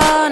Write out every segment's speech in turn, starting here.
gone.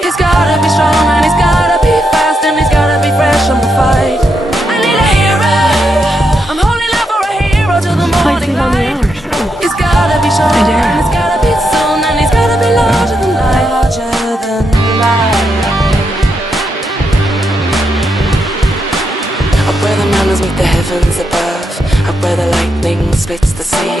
the heavens above. Up where the lightning splits the sea.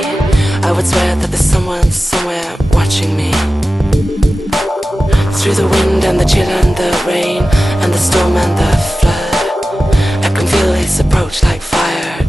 I would swear that there's someone somewhere watching me. Through the wind and the chill and the rain And the storm and the flood I can feel his approach like fire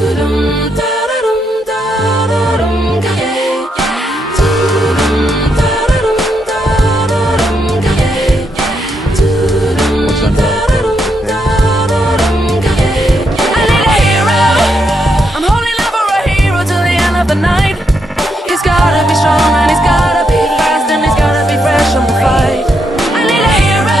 gotta be strong and he's gotta be fast and he's gotta be fresh on the fight. I need a hero.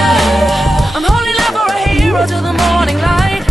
I'm holding out for a hero till the morning light.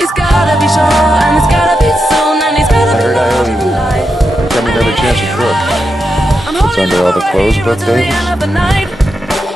He's gotta be sure and he's gotta be soon and he's gotta be heard I owe larger you. Got me another chance at Brooke. I'm What's holding under all the clothes, but Brooke till Davis? end of the night.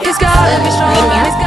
He's gotta be strong and he's